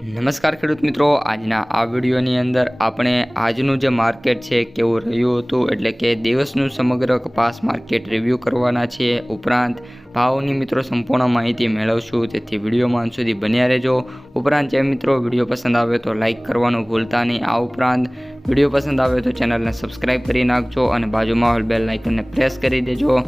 નમસ્કાર ખેડૂત મિત્રો. આજના આ વિડીયોની અંદર આપણે આજનું જે માર્કેટ છે કેવું રહ્યું હતું, એટલે કે દિવસનું સમગ્ર કપાસ માર્કેટ રિવ્યૂ કરવાના છીએ ઉપરાંત ભાવની મિત્રો સંપૂર્ણ માહિતી મેળવશું, તેથી વિડીયોમાં અંત સુધી બન્યા રહેજો. ઉપરાંત જે મિત્રો વીડિયો પસંદ આવે તો લાઇક કરવાનું ભૂલતા નહીં. આ ઉપરાંત વીડિયો પસંદ આવે તો ચેનલને સબસ્ક્રાઇબ કરી નાખજો અને બાજુમાં બેલ લાઇકનને પ્રેસ કરી દેજો.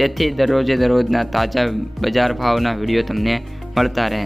જેથી દરરોજે દરરોજના તાજા બજાર ભાવના વીડિયો તમને મળતા રહે.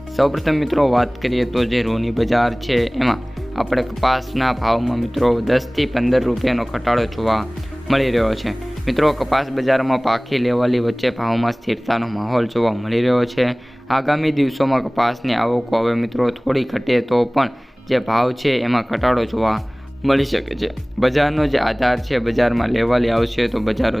સૌપ્રથમ મિત્રો વાત કરીએ તો જે રોની બજાર છે, એમાં આપણે કપાસના ભાવમાં મિત્રો દસથી પંદર રૂપિયાનો ઘટાડો જોવા મળી રહ્યો છે. મિત્રો, કપાસ બજારમાં પાખી લેવાલી વચ્ચે ભાવમાં સ્થિરતાનો માહોલ જોવા મળી રહ્યો છે. આગામી દિવસોમાં કપાસની આવકો હવે મિત્રો થોડી ઘટે તો પણ જે ભાવ છે, એમાં ઘટાડો જોવા મળી શકે છે. બજારનો જે આધાર છે, બજારમાં લેવાલી આવશે તો બજારો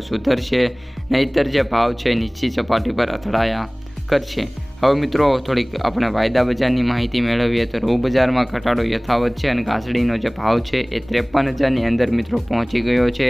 સુધરશે, નહીતર જે ભાવ છે, નીચી સપાટી પર અથડાયા કરશે. હવે મિત્રો, થોડીક આપણે વાયદા બજારની માહિતી મેળવીએ તો રૂ બજારમાં ઘટાડો યથાવત છે અને ઘાસડીનો જે ભાવ છે એ ત્રેપન હજારની અંદર મિત્રો પહોંચી ગયો છે.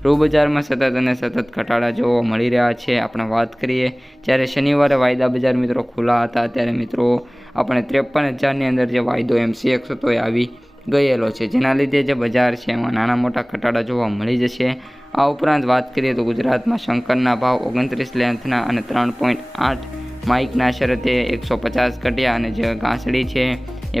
રૂ બજારમાં સતત અને સતત ઘટાડા જોવા મળી રહ્યા છે. આપણે વાત કરીએ, જ્યારે શનિવારે વાયદા બજાર મિત્રો ખુલ્લા હતા, ત્યારે મિત્રો આપણે ત્રેપન હજારની અંદર જે વાયદો એમસીએક્સ હતો એ આવી ગયેલો છે. જેના લીધે જે બજાર છે એમાં નાના મોટા ઘટાડા જોવા મળી જશે. આ ઉપરાંત વાત કરીએ તો ગુજરાતમાં શંકરના ભાવ ઓગણત્રીસ લેન્થના અને ત્રણ પોઈન્ટ આઠ માઇકના શરતે એકસો પચાસ ઘટ્યા અને જે ઘાસડી છે એ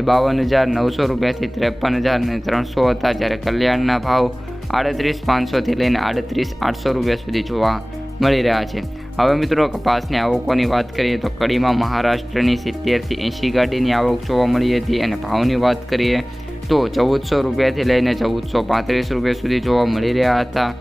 બાવન હજાર નવસો રૂપિયાથી ત્રેપન હજાર ને ત્રણસો હતા જ્યારે કલ્યાણના ભાવ આડત્રીસ પાંચસોથી લઈને આડત્રીસ આઠસો રૂપિયા સુધી જોવા મળી રહ્યા છે. હવે મિત્રો કપાસની આવકોની વાત કરીએ તો કડીમાં મહારાષ્ટ્રની સિત્તેરથી એંશી ગાડીની આવક જોવા મળી હતી અને ભાવની વાત કરીએ તો ચૌદસો રૂપિયાથી લઈને ચૌદસો પાંત્રીસ રૂપિયા સુધી જોવા મળી રહ્યા હતા.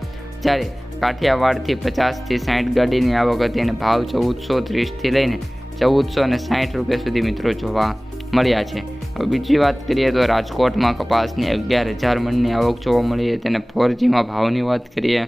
જ્યારે કાઠિયાવાડથી પચાસથી સાઠ ગાડીની આવક હતી અને ભાવ ચૌદસો ત્રીસથી લઈને ચૌદસો અને સાઠ રૂપિયા સુધી મિત્રો જોવા મળ્યા છે. હવે બીજી વાત કરીએ તો રાજકોટમાં કપાસની અગિયાર હજાર મણની આવક જોવા મળી હતી અને ફોરજીમાં ભાવની વાત કરીએ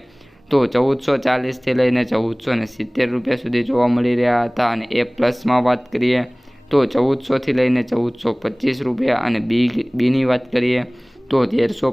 તો ચૌદસો ચાલીસથી લઈને ચૌદસો ને સિત્તેર રૂપિયા સુધી જોવા મળી રહ્યા હતા અને એ પ્લસમાં વાત કરીએ તો ચૌદસોથી લઈને ચૌદસો પચીસ રૂપિયા અને બી બીની વાત કરીએ તો તેરસો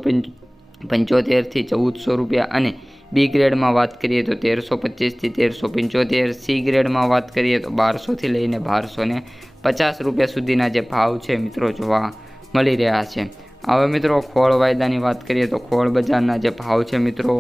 પંચોતેરથી ચૌદસો રૂપિયા અને બી ગ્રેડમાં વાત કરીએ તો તેરસો પચીસથી તેરસો પંચોતેર, સી ગ્રેડમાં વાત કરીએ તો બારસોથી લઈને બારસો ને પચાસ રૂપિયા સુધીના જે ભાવ છે મિત્રો જોવા મળી રહ્યા છે. હવે મિત્રો ખોળ વાયદાની વાત કરીએ તો ખોળ બજારના જે ભાવ છે મિત્રો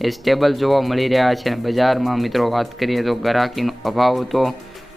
એ સ્ટેબલ જોવા મળી રહ્યા છે. બજારમાં મિત્રો વાત કરીએ તો ગરાકીનો અભાવ તો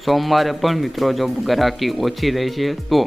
સોમવારે પણ મિત્રો જો ગરાકી ઓછી રહી છે તો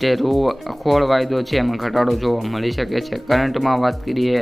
જે રૂ, ખોળ વાયદો છે એમાં ઘટાડો જોવા મળી શકે છે. કરંટમાં વાત કરીએ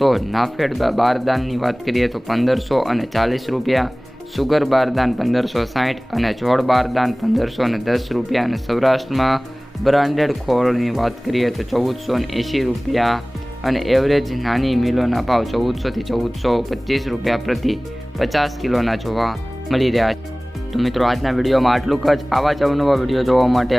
તો નાફેડ બારદાનની વાત કરીએ તો પંદરસો અને ચાલીસ રૂપિયા, સુગર બારદાન પંદરસો સાઠ અને જોડ બારદાન પંદરસો અને દસ રૂપિયા અને સૌરાષ્ટ્રમાં બ્રાન્ડેડ ખોળની વાત કરીએ તો ચૌદસો ને એંશી રૂપિયા અને એવરેજ નાની મિલોના ભાવ ચૌદસોથી ચૌદસો પચીસ રૂપિયા પ્રતિ પચાસ કિલોના જોવા મળી રહ્યા છે. તો મિત્રો, આજના વિડીયોમાં આટલું જ. આવા જ અવનવા વીડિયો જોવા માટે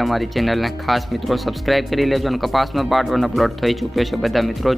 અમારી ચેનલને ખાસ મિત્રો સબસ્ક્રાઇબ કરી લેજો અને કપાસનો પાર્ટ વન અપલોડ થઈ ચૂક્યો છે. બધા મિત્રો